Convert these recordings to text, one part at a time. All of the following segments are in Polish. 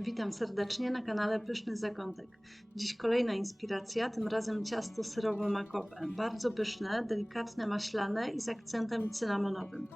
Witam serdecznie na kanale Pyszny Zakątek. Dziś kolejna inspiracja, tym razem ciasto serowo-makowe. Bardzo pyszne, delikatne, maślane i z akcentem cynamonowym.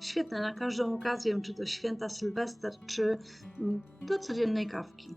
Świetne na każdą okazję, czy to święta Sylwester, czy mm, do codziennej kawki.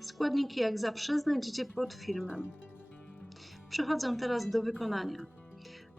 Składniki jak zawsze znajdziecie pod filmem. Przechodzę teraz do wykonania.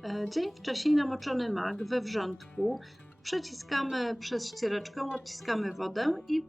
E, Dzień wcześniej namoczony mak we wrzątku przeciskamy przez ściereczkę, odciskamy wodę i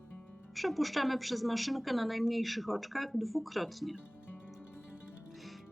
przepuszczamy przez maszynkę na najmniejszych oczkach dwukrotnie.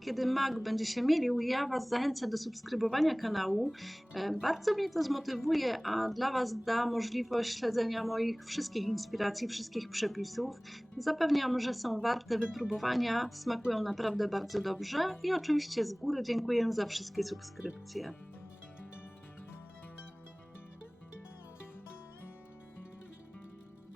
Kiedy mak będzie się mielił, ja Was zachęcę do subskrybowania kanału. E, Bardzo mnie to zmotywuje, a dla Was da możliwość śledzenia moich wszystkich inspiracji, wszystkich przepisów. Zapewniam, że są warte wypróbowania, smakują naprawdę bardzo dobrze i oczywiście z góry dziękuję za wszystkie subskrypcje.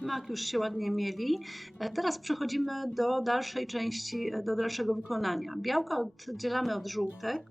Mak już się ładnie mieli. E, Teraz przechodzimy do dalszej części, e, do dalszego wykonania. Białka oddzielamy od żółtek.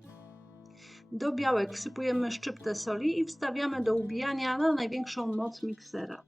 Do białek wsypujemy szczyptę soli i wstawiamy do ubijania na największą moc miksera.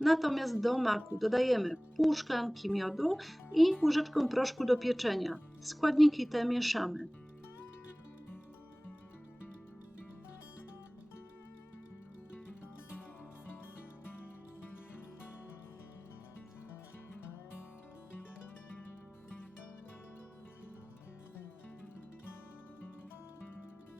Natomiast do maku dodajemy pół szklanki miodu i łyżeczkę proszku do pieczenia. Składniki te mieszamy.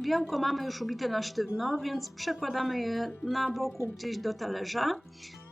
Białko mamy już ubite na sztywno, więc przekładamy je na boku gdzieś do talerza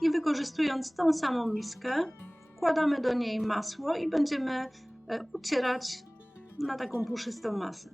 i wykorzystując tą samą miskę, wkładamy do niej masło i będziemy e, ucierać na taką puszystą masę.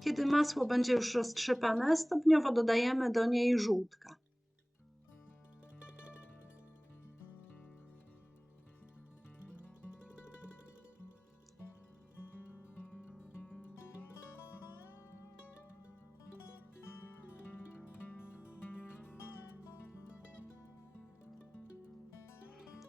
Kiedy masło będzie już roztrzepane, stopniowo dodajemy do niej żółtka.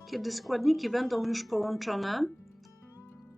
Kiedy składniki będą już połączone,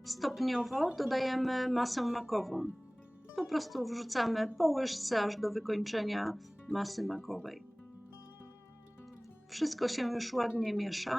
stopniowo dodajemy masę makową. Po prostu wrzucamy po łyżce aż do wykończenia masy makowej. Wszystko się już ładnie miesza.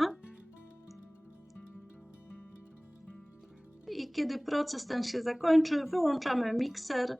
I kiedy proces ten się zakończy, wyłączamy mikser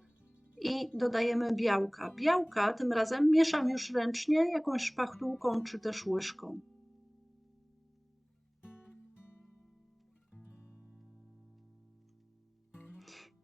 i dodajemy białka. Białka tym razem mieszam już ręcznie jakąś szpachtułką czy też łyżką.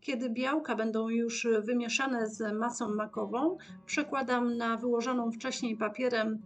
Kiedy białka będą już wymieszane z masą makową, przekładam na wyłożoną wcześniej papierem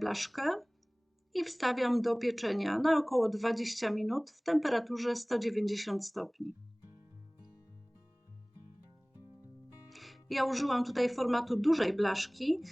blaszkę i wstawiam do pieczenia na około 20 minut w temperaturze 190 stopni. Ja użyłam tutaj formatu dużej blaszki.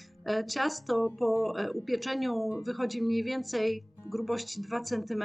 Ciasto po upieczeniu wychodzi mniej więcej grubości 2 cm,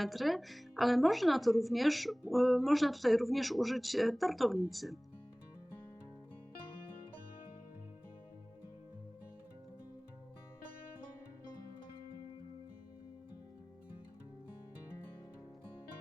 ale można to również, można tutaj również użyć tortownicy.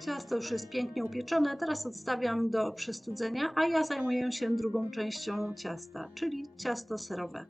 Ciasto już jest pięknie upieczone, teraz odstawiam do przestudzenia, a ja zajmuję się drugą częścią ciasta, czyli ciasto serowe.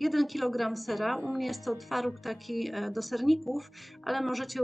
1 kg sera, u mnie jest to twaróg taki do serników, ale możecie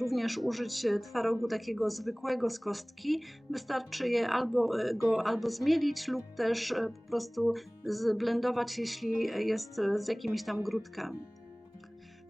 również użyć twarogu takiego zwykłego z kostki. Wystarczy je albo go albo zmielić lub też po prostu zblendować, jeśli jest z jakimiś tam grudkami.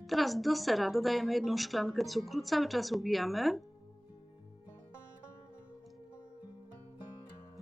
Teraz do sera dodajemy jedną szklankę cukru, cały czas ubijamy.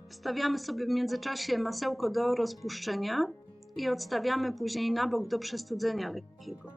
Wstawiamy sobie w międzyczasie masełko do rozpuszczenia i odstawiamy później na bok do przestudzenia lekkiego.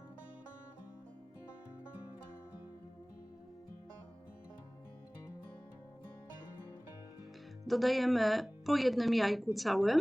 Dodajemy po jednym jajku całym.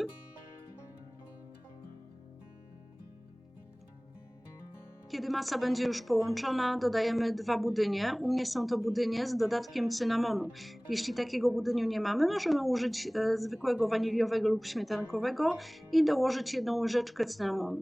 Kiedy masa będzie już połączona, dodajemy dwa budynie. U mnie są to budynie z dodatkiem cynamonu. Jeśli takiego budyniu nie mamy, możemy użyć e, zwykłego waniliowego lub śmietankowego i dołożyć jedną łyżeczkę cynamonu.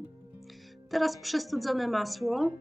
Teraz przestudzone masło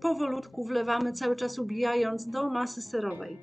powolutku wlewamy, cały czas ubijając do masy serowej.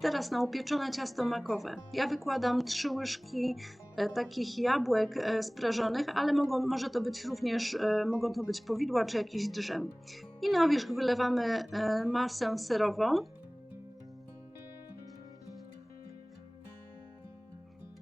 Teraz na upieczone ciasto makowe. Ja wykładam trzy łyżki e, takich jabłek e, sprażonych, ale mogą, może to być również, e, mogą to być powidła czy jakiś drzem. I na wierzch wylewamy masę serową.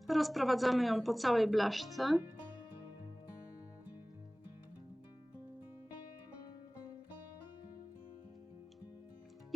Rozprowadzamy ją po całej blaszce.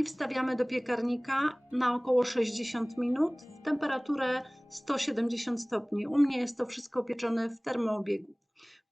Wstawiamy do piekarnika na około 60 minut w temperaturę 170 stopni. U mnie jest to wszystko pieczone w termoobiegu.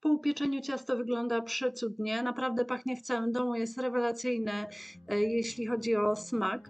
Po upieczeniu ciasto wygląda przecudnie, naprawdę pachnie w całym domu, jest rewelacyjne, e, jeśli chodzi o smak.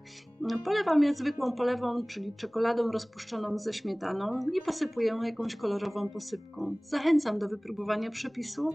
Polewam je zwykłą polewą, czyli czekoladą rozpuszczoną ze śmietaną i posypuję jakąś kolorową posypką. Zachęcam do wypróbowania przepisu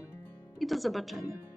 i do zobaczenia.